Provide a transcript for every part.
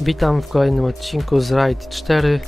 Witam w kolejnym odcinku z Ride 4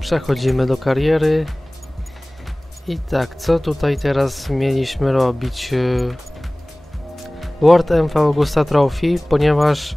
Przechodzimy do kariery I tak, co tutaj teraz mieliśmy robić? Yy, World MV Augusta Trophy, ponieważ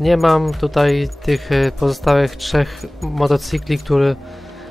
nie mam tutaj tych y, pozostałych trzech motocykli, który,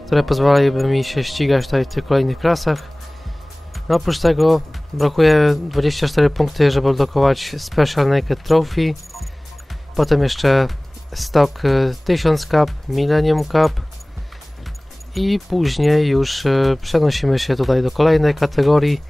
które pozwalałyby mi się ścigać tutaj w tych kolejnych klasach. No, oprócz tego brakuje 24 punkty, żeby odblokować Special Naked Trophy. Potem jeszcze Stock 1000 Cup, Millennium Cup. I później już y, przenosimy się tutaj do kolejnej kategorii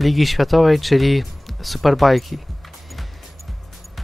Ligi Światowej, czyli Superbajki.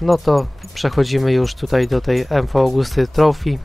No to przechodzimy już tutaj do tej MV Augusty Trophy.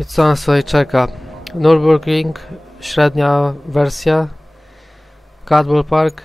I co nas tutaj czeka? Nürburgring, średnia wersja. Cadwell Park,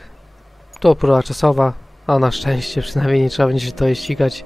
to próba czasowa, a na szczęście przynajmniej nie trzeba będzie się to ścigać.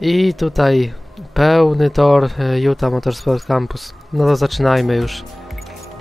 I tutaj pełny tor e, Utah Motorsport Campus. No to zaczynajmy już.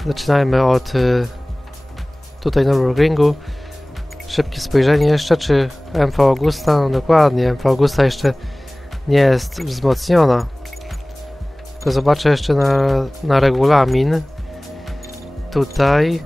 Zaczynajmy od y, tutaj Nürburgringu. Szybkie spojrzenie jeszcze, czy MV Augusta? No dokładnie, MV Augusta jeszcze nie jest wzmocniona. Tylko zobaczę jeszcze na, na regulamin. Tutaj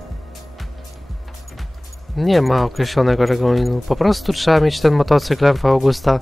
nie ma określonego regulaminu. Po prostu trzeba mieć ten motocykl MV Augusta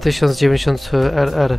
1090 RR.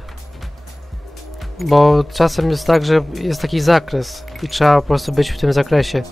Bo czasem jest tak, że jest taki zakres i trzeba po prostu być w tym zakresie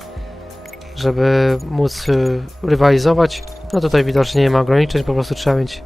żeby móc y, rywalizować. No tutaj widocznie nie ma ograniczeń, po prostu trzeba mieć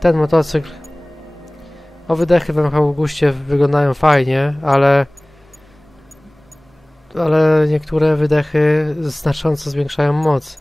ten motocykl. O wydechy w MH Augustie wyglądają fajnie, ale ale niektóre wydechy znacząco zwiększają moc.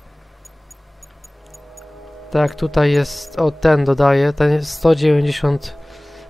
Tak, tutaj jest, o ten dodaje, ten jest 190,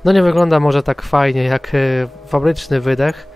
no nie wygląda może tak fajnie jak y, fabryczny wydech,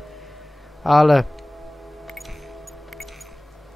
ale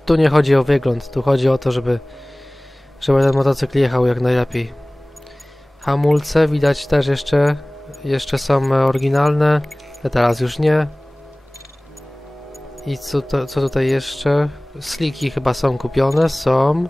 tu nie chodzi o wygląd, tu chodzi o to, żeby, żeby ten motocykl jechał jak najlepiej. Hamulce widać też jeszcze, jeszcze są oryginalne, teraz już nie. I co, to, co tutaj jeszcze? Sliki chyba są kupione, są.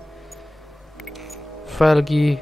Felgi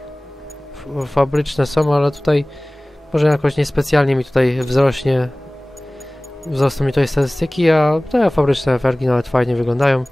fabryczne są, ale tutaj może jakoś niespecjalnie mi tutaj wzrośnie wzrosną mi tutaj statystyki, a te fabryczne felgi nawet fajnie wyglądają.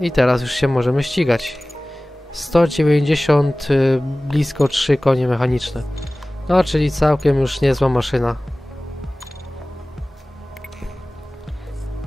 I teraz już się możemy ścigać. 190, y, blisko 3 konie mechaniczne. No, czyli całkiem już niezła maszyna.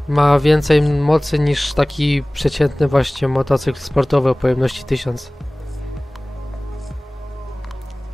Ma więcej mocy niż taki przeciętny właśnie motocykl sportowy o pojemności 1000.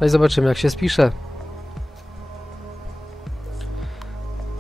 No i zobaczymy jak się spisze.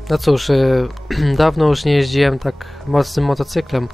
No cóż, yy, dawno już nie jeździłem tak mocnym motocyklem.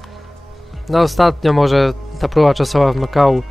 No ostatnio może ta próba czasowa w Macau.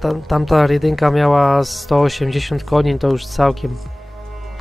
Tam, tamta jedynka miała 180 koni, to już całkiem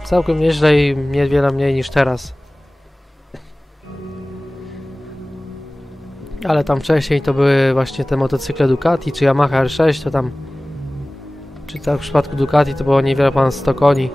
całkiem nieźle i niewiele mniej niż teraz. Ale tam wcześniej to były właśnie te motocykle Ducati czy Yamaha R6, to tam czy tak w przypadku Ducati to było niewiele ponad 100 koni.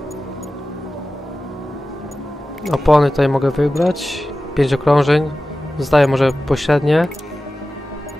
Opony tutaj mogę wybrać. 5 okrążeń. Zostaje może pośrednie.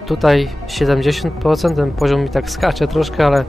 Tutaj 70%, ten poziom mi tak skacze troszkę, ale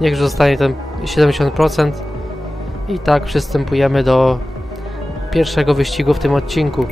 niech zostanie ten 70%. I tak przystępujemy do pierwszego wyścigu w tym odcinku.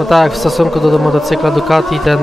No tak, w stosunku do, do motocykla Ducati ten,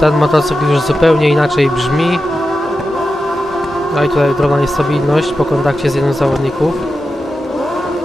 ten motocykl już zupełnie inaczej brzmi. No i tutaj drobna niestabilność po kontakcie z jednym z zawodników.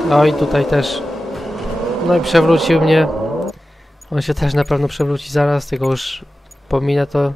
No i tutaj też. No i przewrócił mnie. On się też na pewno przewróci zaraz, tylko już pominę to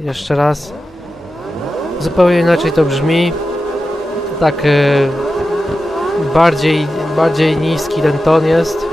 jeszcze raz. Zupełnie inaczej to brzmi. Tak yy, bardziej, bardziej niski ten ton jest.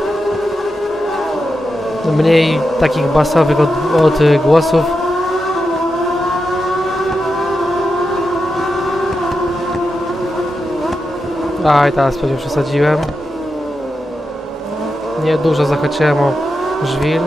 Mniej takich basowych od, od głosów. Aj, teraz pewnie przesadziłem. Nie dużo zahaczyłem o żwir.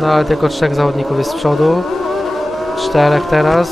No ale tylko trzech zawodników jest z przodu. Czterech teraz.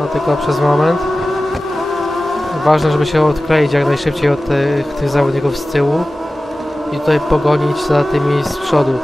No tylko przez moment. ważne, żeby się odkleić jak najszybciej od tych, tych zawodników z tyłu i tutaj pogonić za tymi z przodu.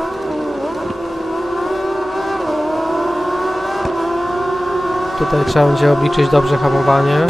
Tutaj trzeba będzie obliczyć dobrze hamowanie.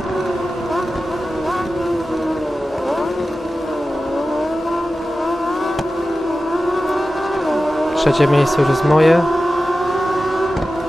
Trzecie miejsce już jest moje.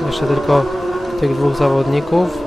Jeszcze tylko tych dwóch zawodników.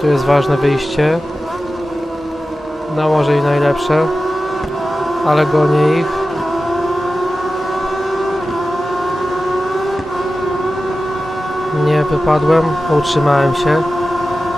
Tu jest ważne wyjście. Może i najlepsze. Ale gonię ich. Nie wypadłem, utrzymałem się.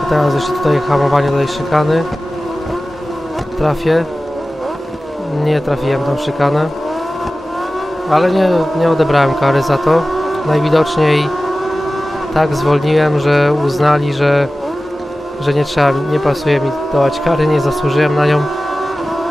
A teraz jeszcze tutaj hamowanie do tej szykany. Trafię. Nie trafiłem tą szykanę. Ale nie, nie odebrałem kary za to. Najwidoczniej tak zwolniłem, że uznali, że, że nie trzeba, nie pasuje mi dawać kary, nie zasłużyłem na nią.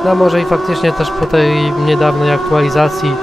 No może i faktycznie też po tej niedawnej aktualizacji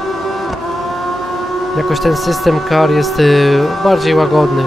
jakoś ten system kar jest y, bardziej łagodny.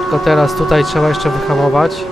Tylko teraz tutaj trzeba jeszcze wyhamować.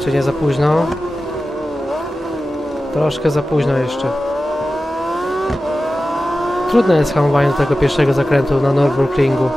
Czy nie za późno? Troszkę za późno jeszcze. Trudne jest hamowanie tego pierwszego zakrętu na Nürburgringu.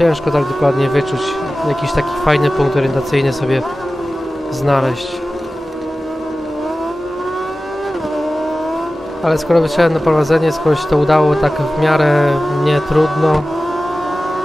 Ciężko tak dokładnie wyczuć, jakiś taki fajny punkt orientacyjny sobie znaleźć. Ale skoro wyszedłem na prowadzenie, skoro się to udało tak w miarę nie trudno,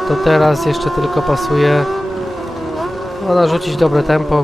to teraz jeszcze tylko pasuje no, narzucić dobre tempo.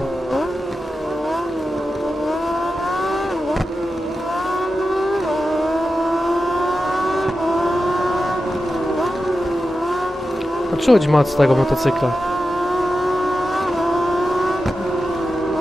Czuć moc tego motocykla.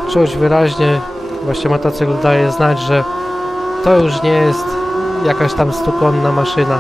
Czuć wyraźnie, właśnie motocykl daje znać, że to już nie jest jakaś tam stukonna maszyna,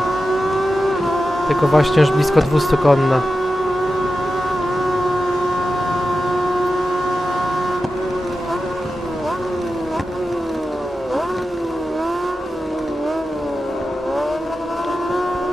tylko właśnie już blisko 200 konna.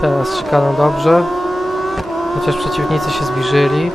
Teraz szykaną dobrze, chociaż przeciwnicy się zbliżyli.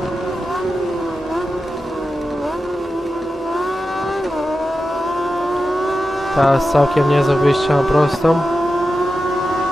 Teraz całkiem niezłe wyjście na prostą.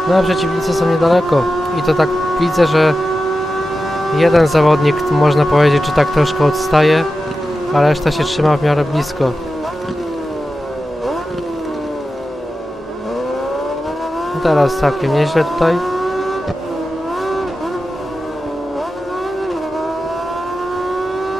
No a przeciwnicy są niedaleko. I to tak widzę, że jeden zawodnik, można powiedzieć, że tak troszkę odstaje, a reszta się trzyma w miarę blisko. No teraz całkiem nieźle tutaj.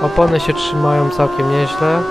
Opony się trzymają całkiem nieźle.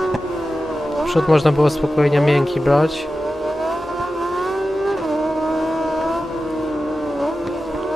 Przód można było spokojnie miękki brać.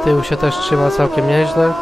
Tył się też trzyma całkiem nieźle.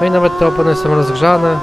No i nawet te opony są rozgrzane.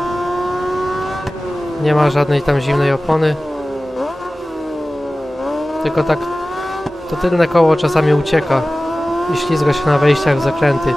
Nie ma żadnej tam zimnej opony. Tylko tak to tylne koło czasami ucieka i ślizga się na wejściach w zakręty.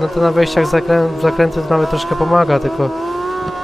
No to na wejściach zakrę zakręty to nawet troszkę pomaga, tylko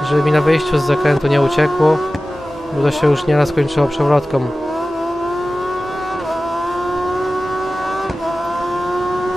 żeby mi na wyjściu z zakrętu nie uciekło, bo to się już nieraz kończyło przewrotką.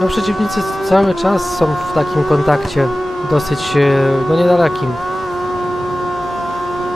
No przeciwnicy cały czas są w takim kontakcie dosyć e, no niedalekim.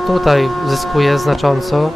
Tutaj zyskuję znacząco,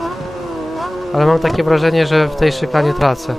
ale mam takie wrażenie, że w tej szykanie tracę.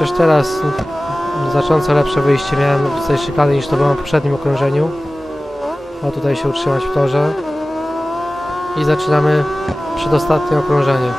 Chociaż teraz znacząco lepsze wyjście miałem z tej szykany niż to było w poprzednim okrążeniu. O tutaj się utrzymać w torze. I zaczynamy przedostatnie okrążenie.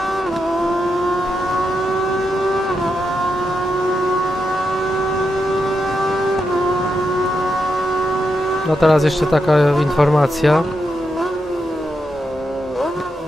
No teraz jeszcze taka informacja.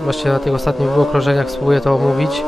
Właściwie na tych ostatnich dwóch okrążeniach spróbuję to omówić.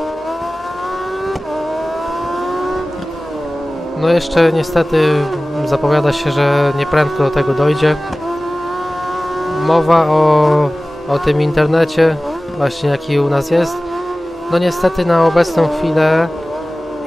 No jeszcze niestety zapowiada się, że nieprędko do tego dojdzie. Mowa o, o tym internecie, właśnie jaki u nas jest. No niestety na obecną chwilę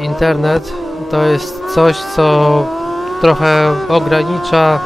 internet to jest coś, co trochę ogranicza,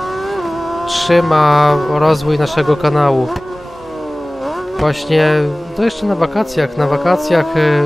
trzyma rozwój naszego kanału. Właśnie to jeszcze na wakacjach. Na wakacjach y,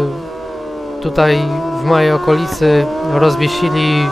tutaj w mojej okolicy rozwiesili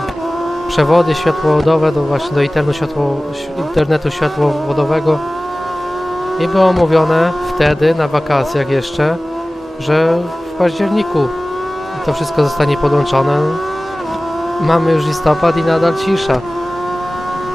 przewody światłowodowe do właśnie do internetu, światło, internetu światłowodowego i było mówione wtedy na wakacjach jeszcze, że w październiku to wszystko zostanie podłączone. Mamy już listopad i nadal cisza.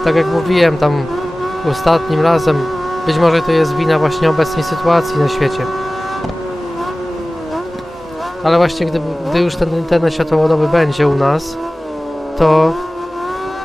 Tak jak mówiłem tam ostatnim razem, być może to jest wina właśnie obecnej sytuacji na świecie. Ale właśnie gdy, gdy już ten internet światłowodowy będzie u nas, to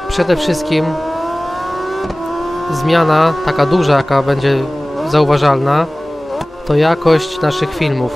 przede wszystkim zmiana taka duża, jaka będzie zauważalna, to jakość naszych filmów.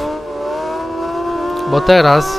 Bo teraz,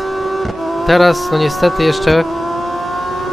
teraz no niestety jeszcze,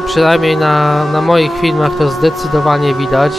przynajmniej na, na moich filmach to zdecydowanie widać,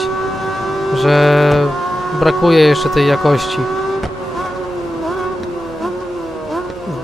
że brakuje jeszcze tej jakości.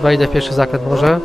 Wejdę pierwszy zakręt może.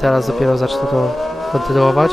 Teraz dopiero zacznę to kontynuować.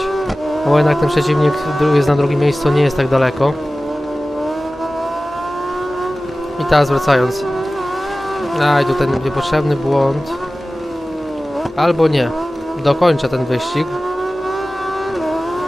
Bo jednak ten przeciwnik jest na drugim miejscu, nie jest tak daleko. I teraz wracając. A, i tu ten niepotrzebny błąd. Albo nie. Dokończę ten wyścig.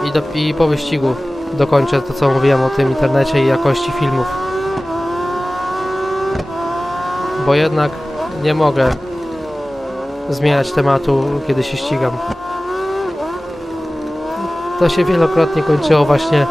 I, do, I po wyścigu dokończę to, co mówiłem o tym internecie i jakości filmów. Bo jednak nie mogę zmieniać tematu, kiedy się ścigam. To się wielokrotnie kończyło właśnie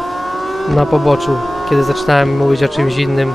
na poboczu, kiedy zaczynałem mówić o czymś innym,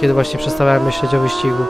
kiedy właśnie przestawałem myśleć o wyścigu.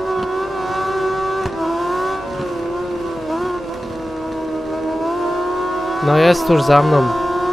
No jest tuż za mną.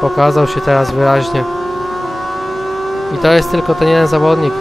Pokazał się teraz wyraźnie. I to jest tylko ten jeden zawodnik.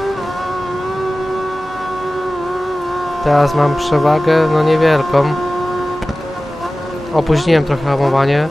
Teraz mam przewagę, no niewielką. Opóźniłem trochę hamowanie.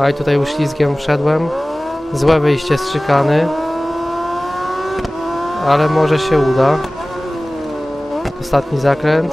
A i tutaj uślizgiem wszedłem. Złe wyjście z szykany. Ale może się uda. Ostatni zakręt.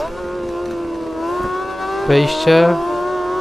Wyjście.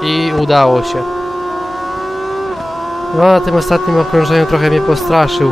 I udało się. No na tym ostatnim okrążeniu trochę mnie postraszył.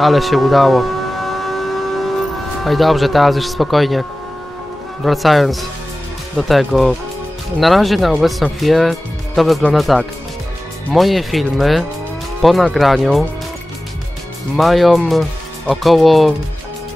Ale się udało. No i dobrze, teraz już spokojnie. Wracając do tego. Na razie na obecną chwilę to wygląda tak. Moje filmy po nagraniu mają około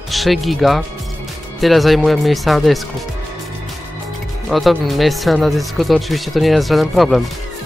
3 giga. Tyle zajmują miejsca na dysku. No to miejsce na dysku to oczywiście to nie jest żaden problem.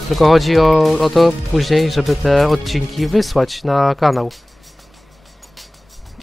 Tylko chodzi o, o to później, żeby te odcinki wysłać na kanał.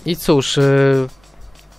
I cóż, yy,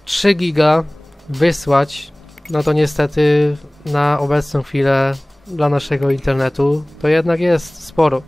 3 giga wysłać, no to niestety na obecną chwilę dla naszego internetu to jednak jest sporo.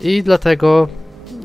I dlatego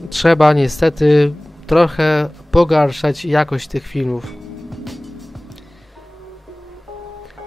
trzeba niestety trochę pogarszać jakość tych filmów.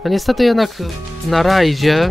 No niestety jednak na rajdzie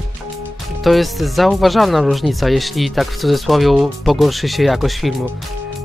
to jest zauważalna różnica, jeśli tak w cudzysłowie pogorszy się jakość filmu.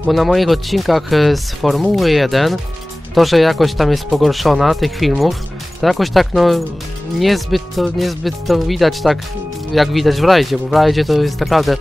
Bo na moich odcinkach z Formuły 1 to, że jakość tam jest pogorszona tych filmów, to jakoś tak no niezbyt to, niezbyt to widać tak jak widać w rajdzie, bo w rajdzie to jest naprawdę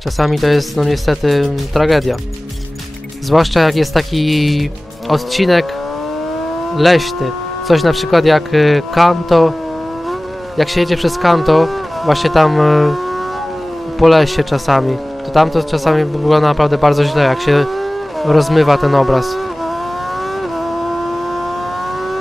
czasami to jest no niestety mm, tragedia. Zwłaszcza jak jest taki odcinek leśny, coś na przykład jak y, Kanto, jak się jedzie przez Kanto, właśnie tam y, po lesie czasami, to tam to czasami wygląda naprawdę bardzo źle, jak się rozmywa ten obraz.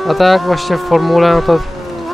A tak właśnie w formule, no to...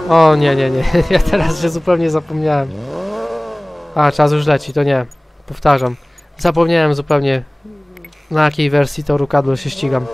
O nie, nie, nie, ja teraz się zupełnie zapomniałem. A, czas już leci, to nie. Powtarzam. Zapomniałem zupełnie na jakiej wersji toru kadło się ścigam.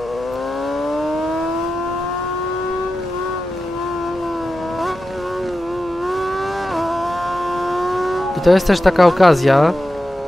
I to jest też taka okazja,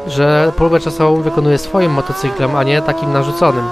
że próbę czasową wykonuję swoim motocyklem, a nie takim narzuconym.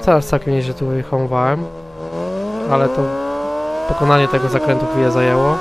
Teraz całkiem nieźle tu wyhamowałem, ale to pokonanie tego zakrętu chwilę zajęło.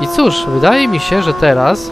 I cóż, wydaje mi się, że teraz...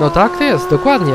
No tak to jest, dokładnie.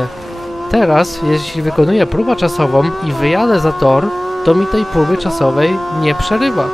Teraz, jeśli wykonuję próbę czasową i wyjadę za tor, to mi tej próby czasowej nie przerywa.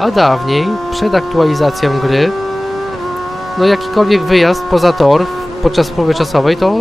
A dawniej, przed aktualizacją gry, no jakikolwiek wyjazd poza tor podczas próby czasowej, to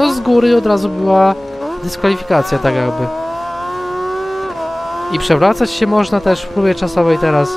no z góry od razu była dyskwalifikacja, tak jakby. I przewracać się można też w próbie czasowej teraz.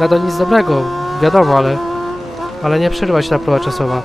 Na to nic dobrego, wiadomo, ale... Ale nie przerwać ta próba czasowa.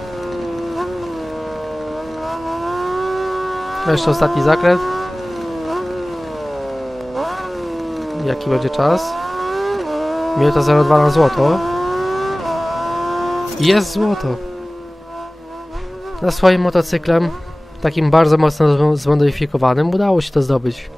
Jeszcze ostatni zakręt. Jaki będzie czas? Minuta 02 na złoto. Jest złoto. Na swoim motocyklem, takim bardzo mocno zmo- zmodyfikowanym, udało się to zdobyć.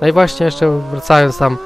No i właśnie jeszcze wracając tam,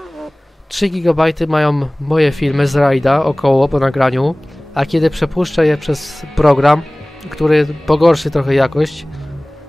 3 GB mają moje filmy z rajda około po nagraniu, a kiedy przepuszczę je przez program, który pogorszy trochę jakość,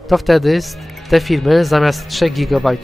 to wtedy te filmy zamiast 3 GB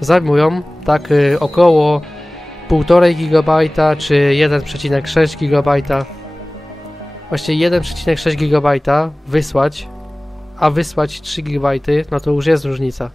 zajmują tak y, około 1,5 GB czy 1,6 GB. Właśnie 1,6 GB wysłać, a wysłać 3 GB, no to już jest różnica.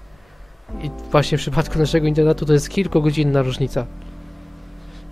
I właśnie w przypadku naszego internetu to jest kilkugodzinna różnica.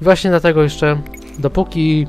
I właśnie dlatego jeszcze, dopóki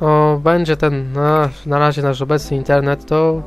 o, będzie ten na, na razie nasz obecny internet, to,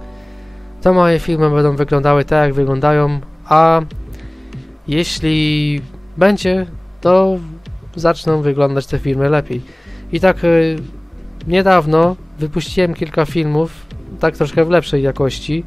to moje filmy będą wyglądały tak, jak wyglądają, a jeśli będzie, to zaczną wyglądać te filmy lepiej. I tak y, niedawno wypuściłem kilka filmów, tak troszkę w lepszej jakości,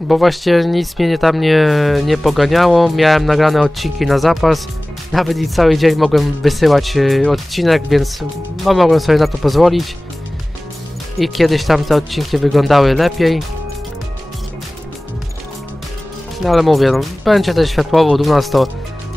bo właśnie nic mnie nie, tam nie, nie poganiało, miałem nagrane odcinki na zapas, nawet i cały dzień mogłem wysyłać y, odcinek, więc no, mogłem sobie na to pozwolić. I kiedyś tam te odcinki wyglądały lepiej. No ale mówię, no, będzie ten światłowód u nas to,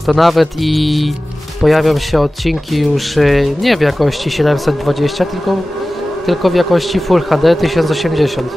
to nawet i pojawią się odcinki już y, nie w jakości 720, tylko, tylko w jakości Full HD 1080.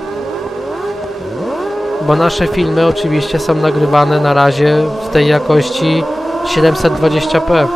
Bo nasze filmy oczywiście są nagrywane na razie w tej jakości 720p.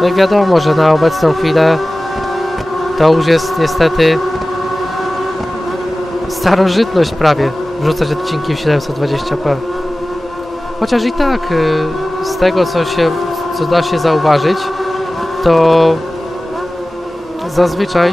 No i wiadomo, że na obecną chwilę to już jest niestety starożytność prawie wrzucać odcinki w 720p. Chociaż i tak y, z tego co się co da się zauważyć, to zazwyczaj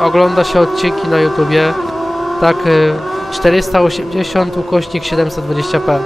ogląda się odcinki na YouTubie tak y, 480 ukośnik 720p.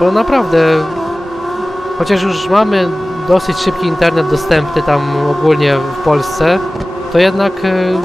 Bo naprawdę chociaż już mamy dosyć szybki internet dostępny tam ogólnie w Polsce, to jednak y,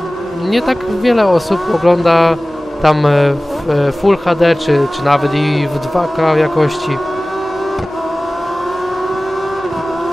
nie tak wiele osób ogląda tam y, w y, Full HD czy, czy nawet i w 2K jakości.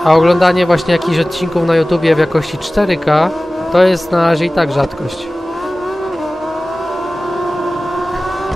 A oglądanie właśnie jakichś odcinków na YouTubie w jakości 4K to jest na razie i tak rzadkość.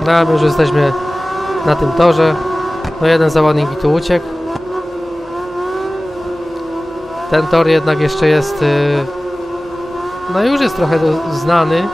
No a my już jesteśmy na tym torze. No jeden zawodnik mi tu uciekł. Ten tor jednak jeszcze jest... Yy, no już jest trochę znany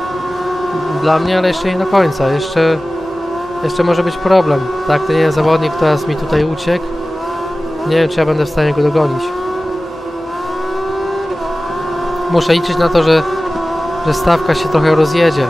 dla mnie, ale jeszcze nie do końca. Jeszcze, jeszcze może być problem. Tak, ten jeden zawodnik teraz mi tutaj uciekł. Nie wiem, czy ja będę w stanie go dogonić. Muszę liczyć na to, że, że stawka się trochę rozjedzie.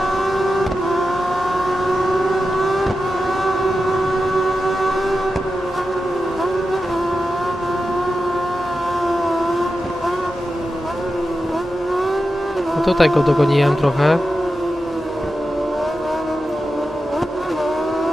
No tutaj go dogoniłem trochę.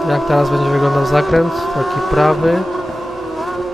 Jak teraz będzie wyglądał zakręt? Taki prawy.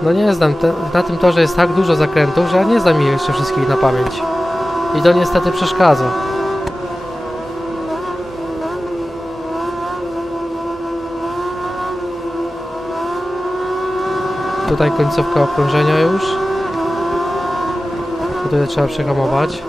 No nie znam, te, na tym torze jest tak dużo zakrętów, że ja nie znam ich jeszcze wszystkich na pamięć. I to niestety przeszkadza. Tutaj końcówka okrążenia już. Tutaj trzeba przehamować.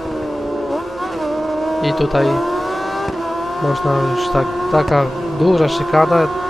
I tutaj można już tak, taka duża szykana.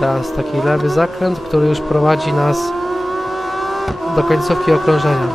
Teraz taki lewy zakręt, który już prowadzi nas do końcówki okrążenia.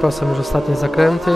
To są już ostatnie zakręty.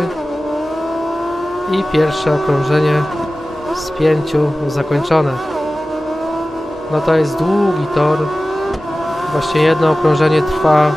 I pierwsze okrążenie z pięciu zakończone. No to jest długi tor. Właśnie jedno okrążenie trwa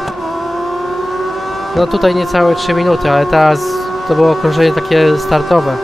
no tutaj niecałe 3 minuty, ale teraz to było okrążenie takie startowe.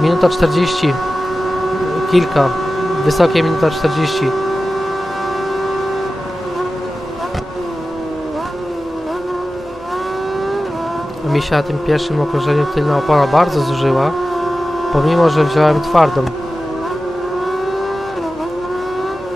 Minuta 40 kilka. Wysokie minuta 40. A mi się na tym pierwszym okrążeniu tylna opona bardzo zużyła, pomimo, że wziąłem twardą.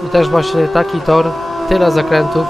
I też właśnie taki tor, tyle zakrętów,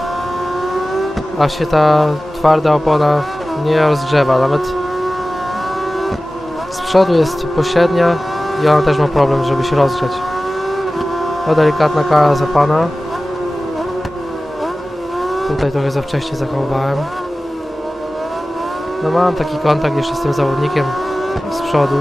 a się ta twarda opona nie rozgrzewa, nawet z przodu jest pośrednia i ona też ma problem, żeby się rozgrzać. O, delikatna kara za pana. Tutaj trochę za wcześnie zahamowałem. No mam taki kontakt jeszcze z tym zawodnikiem z przodu.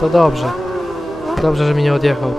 To dobrze. Dobrze, że mi nie odjechał.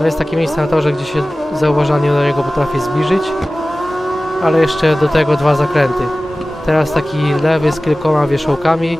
No jest takie miejsce na torze, gdzie się zauważalnie do niego potrafi zbliżyć. Ale jeszcze do tego dwa zakręty. Teraz taki lewy z kilkoma wierzchołkami.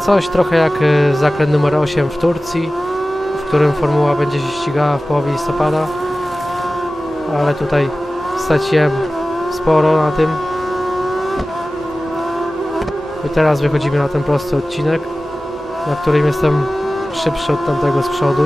Coś trochę jak e, zakręt numer 8 w Turcji, w którym formuła będzie się ścigała w połowie listopada. Ale tutaj straciłem sporo na tym. I teraz wychodzimy na ten prosty odcinek, na którym jestem szybszy od tamtego z przodu.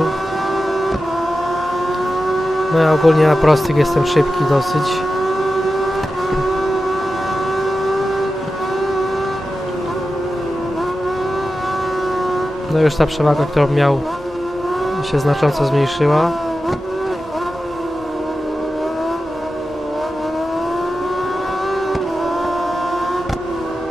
No ja ogólnie na prostych jestem szybki dosyć. No już ta przewaga, którą miał się znacząco zmniejszyła.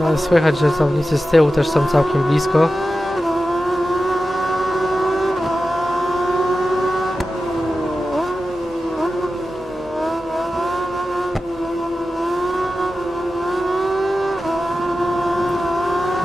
No ale słychać, że zawodnicy z tyłu też są całkiem blisko.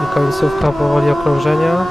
I końcówka powoli okrążenia.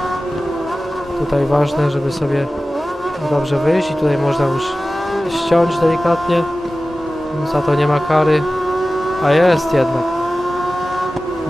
Tutaj ważne, żeby sobie dobrze wyjść i tutaj można już ściąć delikatnie. Za to nie ma kary. A jest jednak.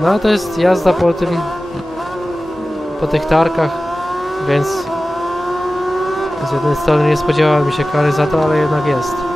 No ale to jest jazda po tym po tych tarkach, więc z jednej strony nie spodziewałem się kary za to, ale jednak jest.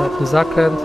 Ostatni zakręt.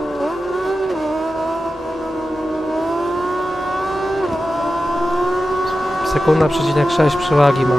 Sekunda przecinek 6 przewagi ma.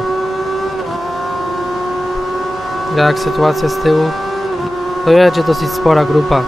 Jak sytuacja z tyłu? To jedzie dosyć spora grupa.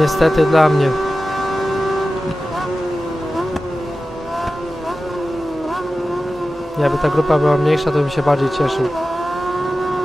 Niestety dla mnie. Jakby ta grupa była mniejsza, to bym się bardziej cieszył.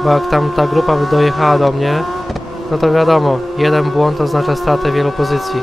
Bo jak tam ta grupa by dojechała do mnie, no to wiadomo, jeden błąd oznacza stratę wielu pozycji.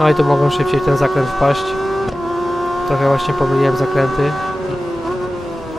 No i tu mogą szybciej ten zakręt wpaść. Trochę właśnie pomyliłem zakręty.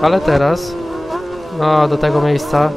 Ale teraz, no do tego miejsca,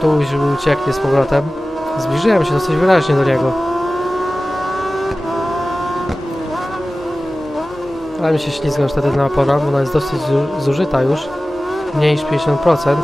tu już ucieknie z powrotem. Zbliżyłem się dosyć wyraźnie do niego. Ale mi się ślizga wtedy na opona, bo ona jest dosyć zu- zużyta już. Mniej niż 50%.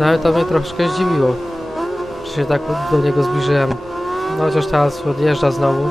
No ale to mnie troszkę zdziwiło, że się tak do niego zbliżyłem. No chociaż teraz odjeżdża znowu.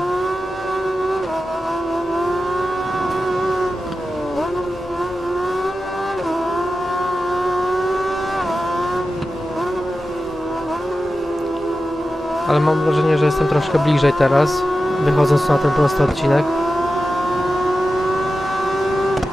Ale mam wrażenie, że jestem troszkę bliżej teraz, wychodząc na ten prosty odcinek.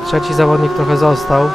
Trzeci zawodnik trochę został.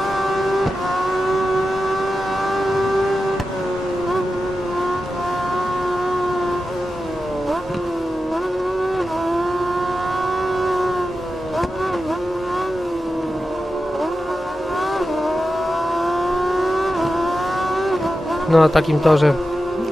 No na takim torze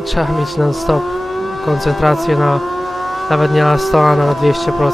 trzeba mieć non stop koncentrację na nawet nie na 100, a na 200%.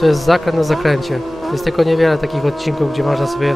To jest zakręt na zakręcie. Jest tylko niewiele takich odcinków, gdzie można sobie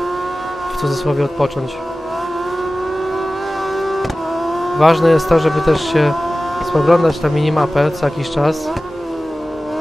w cudzysłowie odpocząć. Ważne jest to, żeby też się spoglądać na minimapę co jakiś czas,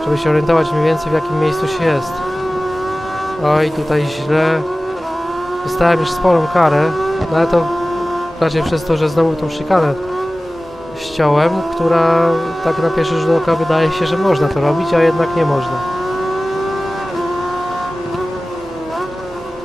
żeby się orientować mniej więcej w jakim miejscu się jest. Oj, tutaj źle. Dostałem już sporą karę, no ale to raczej przez to, że znowu tą szykanę która tak na pierwszy rzut oka wydaje się, że można to robić, a jednak nie można.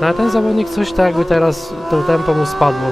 No ale ten zawodnik coś tak jakby teraz to tempo mu spadło.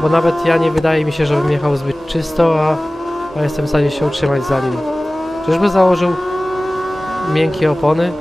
Bo nawet ja nie wydaje mi się, żebym jechał zbyt czysto, a, a jestem w stanie się utrzymać za nim. Czyżby założył miękkie opony?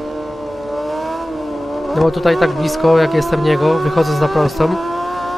No bo tutaj tak blisko, jak jestem niego, wychodząc na prostą,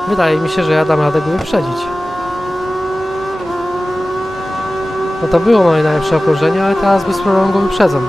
wydaje mi się, że ja dam radę go wyprzedzić. No to było moje najlepsze okrążenie, ale teraz bez problemu go wyprzedzam.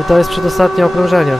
I to jest przedostatnie okrążenie.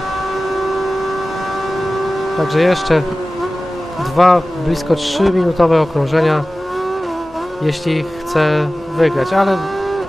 Także jeszcze dwa, blisko 3 minutowe okrążenia, jeśli chcę wygrać, ale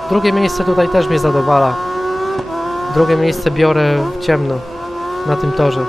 drugie miejsce tutaj też mnie zadowala. Drugie miejsce biorę w ciemno na tym torze.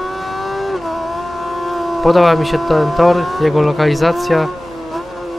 Podoba mi się ten tor, jego lokalizacja,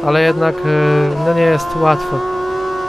ale jednak e, no nie jest łatwo.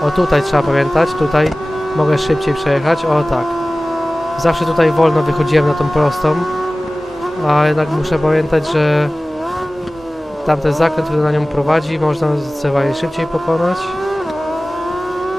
O tutaj trzeba pamiętać, tutaj mogę szybciej przejechać, o tak. Zawsze tutaj wolno wychodziłem na tą prostą, a jednak muszę pamiętać, że tamten zakręt, który na nią prowadzi, można zdecydowanie szybciej pokonać.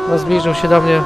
No zbliżył się do mnie,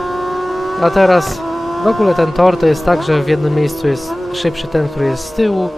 a teraz w ogóle ten tor to jest tak, że w jednym miejscu jest szybszy ten, który jest z tyłu,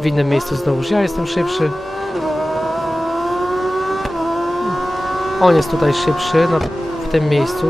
w innym miejscu znowuż ja jestem szybszy. On jest tutaj szybszy na, w tym miejscu.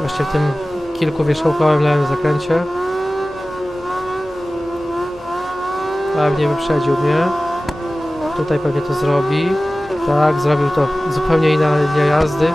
Właśnie w tym kilku wierzchołkowym lewym zakręcie. Ale nie wyprzedził mnie. Tutaj pewnie to zrobi. Tak, zrobił to zupełnie inna linia jazdy.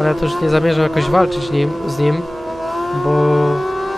Ale ja też nie zamierzam jakoś walczyć nim, z nim, bo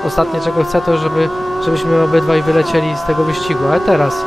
ostatnie czego chcę to, żeby, żebyśmy obydwaj wylecieli z tego wyścigu. Ale teraz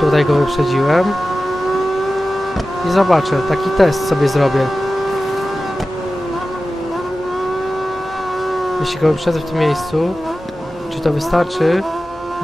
tutaj go wyprzedziłem. I zobaczę, taki test sobie zrobię. Jeśli go wyprzedzę w tym miejscu, czy to wystarczy,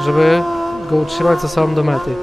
żeby go utrzymać za sobą do mety.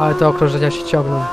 Ale te okrążenia się ciągną.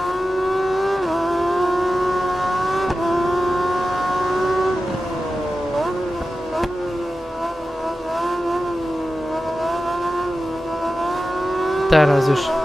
Teraz już.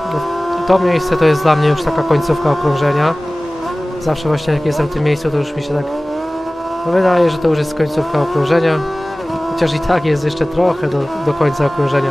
To miejsce to jest dla mnie już taka końcówka okrążenia. Zawsze właśnie jak jestem w tym miejscu, to już mi się tak wydaje, że to już jest końcówka okrążenia. Chociaż i tak jest jeszcze trochę do, do końca okrążenia.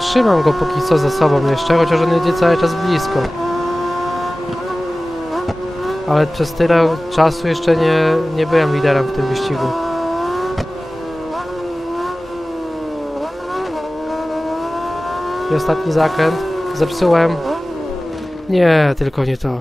Trzymam go póki co za sobą jeszcze, chociaż on jedzie cały czas blisko. Ale przez tyle czasu jeszcze nie, nie byłem liderem w tym wyścigu. Ostatni zakręt. Zepsułem. Nie, tylko nie to.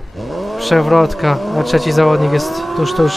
Przewrotka, a trzeci zawodnik jest tuż, tuż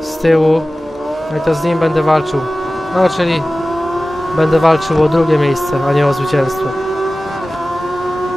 z tyłu. No i to z nim będę walczył. No, czyli będę walczył o drugie miejsce, a nie o zwycięstwo.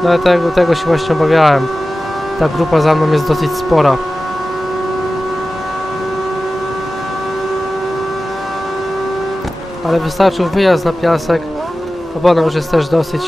No tego, tego się właśnie obawiałem. Ta grupa za mną jest dosyć spora. Ale wystarczył wyjazd na piasek. Opona już jest też dosyć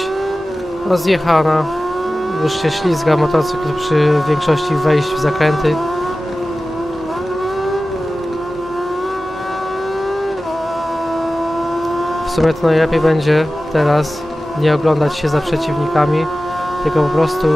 rozjechana. Już się ślizga motocykl przy większości wejść w zakręty. W sumie to najlepiej będzie teraz nie oglądać się za przeciwnikami, tylko po prostu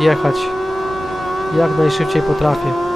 jechać jak najszybciej potrafię.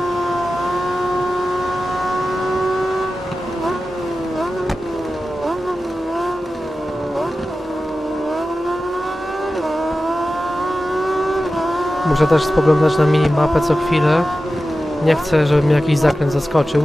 Muszę też spoglądać na minimapę co chwilę. Nie chcę, żeby mnie jakiś zakręt zaskoczył.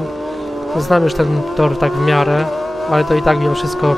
Znam już ten tor tak w miarę, ale to i tak mimo wszystko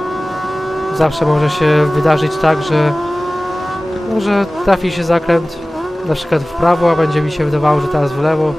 zawsze może się wydarzyć tak, że może trafi się zakręt na przykład w prawo, a będzie mi się wydawało, że teraz w lewo.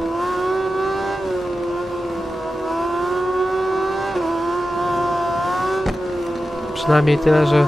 Przynajmniej tyle, że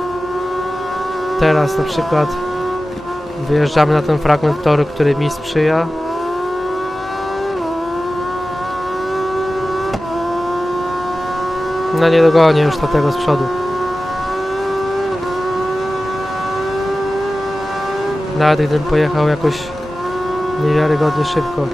teraz na przykład wyjeżdżamy na ten fragment toru, który mi sprzyja. No nie dogonię już do tego z przodu. Nawet gdybym pojechał jakoś Niewiarygodnie szybko.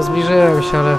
Zbliżyłem się, ale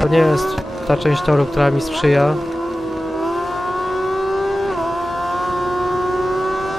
to nie jest ta część toru, która mi sprzyja.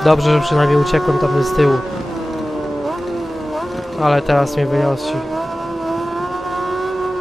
Dobrze, że przynajmniej uciekłem tam z tyłu. Ale teraz mnie wyniosci.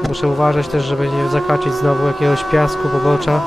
Muszę uważać też, żeby nie zakaczyć znowu jakiegoś piasku pobocza.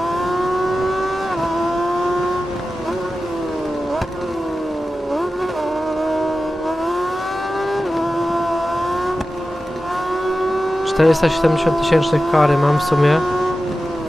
Czterysta siedemdziesiąt tysięcznych kary mam w sumie.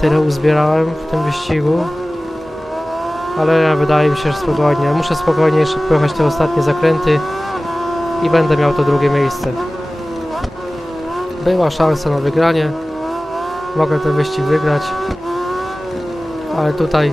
Tyle uzbierałem w tym wyścigu. Ale wydaje mi się, że spokojnie. Muszę spokojnie jeszcze pojechać te ostatnie zakręty i będę miał to drugie miejsce. Była szansa na wygranie. Mogę ten wyścig wygrać. Ale tutaj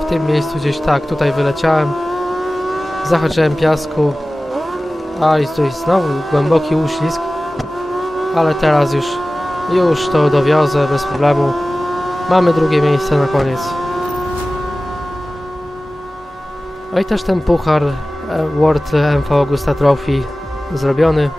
w tym miejscu gdzieś tak, tutaj wyleciałem. Zahaczyłem piasku. A i tutaj znowu głęboki uślizg. Ale teraz już już to dowiozę bez problemu. Mamy drugie miejsce na koniec. No i też ten puchar e, World MV Augusta Trophy zrobiony.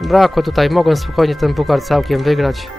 Brakło tutaj, mogłem spokojnie ten puchar całkiem wygrać.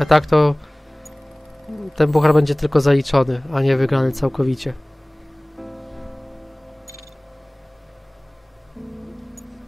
A tak to ten puchar będzie tylko zaliczony, a nie wygrany całkowicie.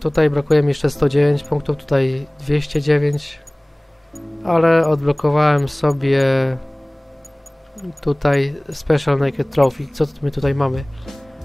Tutaj brakuje mi jeszcze 109 punktów, tutaj 209. Ale odblokowałem sobie tutaj Special Naked Trophy. Co my tutaj mamy?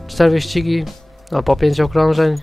4 wyścigi, no po 5 okrążeń.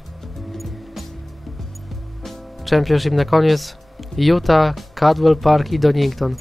Championship na koniec. Utah, Cadwell Park i Donington.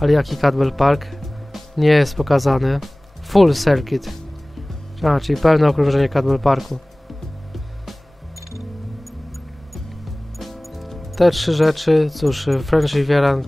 Ale jaki Cadwell Park? Nie jest pokazany. Full Circuit. A, czyli pełne okrążenie Cadwell Parku. Te trzy rzeczy, cóż, French Riviera,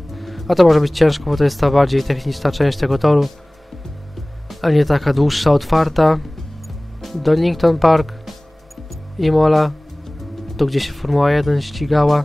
a to może być ciężko, bo to jest ta bardziej techniczna część tego toru, a nie taka dłuższa, otwarta. Donington Park, Imola, tu gdzie się Formuła 1 ścigała.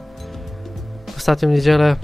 W ostatnią niedzielę,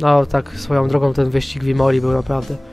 no tak swoją drogą ten wyścig w Imoli był naprawdę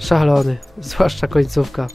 szalony, zwłaszcza końcówka.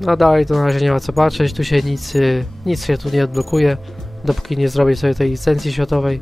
No dalej to na razie nie ma co patrzeć, tu się nic, y, nic się tu nie odblokuje, dopóki nie zrobię sobie tej licencji światowej.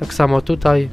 Tak samo tutaj.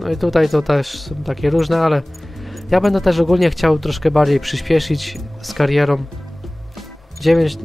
No i tutaj to też są takie różne, ale ja będę też ogólnie chciał troszkę bardziej przyspieszyć z karierą. 9,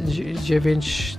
9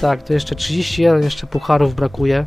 tak, to jeszcze 31 jeszcze pucharów brakuje,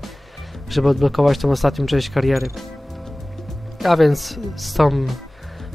żeby odblokować tą ostatnią część kariery. A więc z tą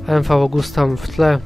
MV Augustą w tle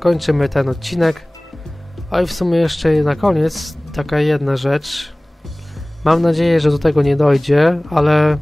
kończymy ten odcinek. A i w sumie jeszcze na koniec taka jedna rzecz. Mam nadzieję, że do tego nie dojdzie, ale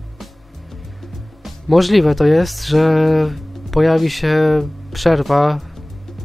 możliwe to jest, że pojawi się przerwa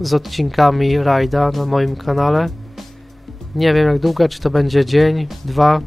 z odcinkami rajda na moim kanale. Nie wiem jak długa, czy to będzie dzień, dwa,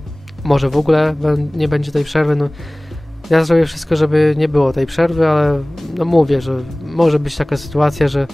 może w ogóle nie będzie tej przerwy. No, ja zrobię wszystko, żeby nie było tej przerwy, ale no mówię, że może być taka sytuacja, że,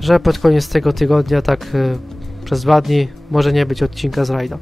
że pod koniec tego tygodnia tak y, przez dwa dni może nie być odcinka z rajda.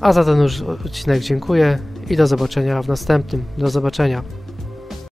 A za ten już odcinek dziękuję i do zobaczenia w następnym. Do zobaczenia.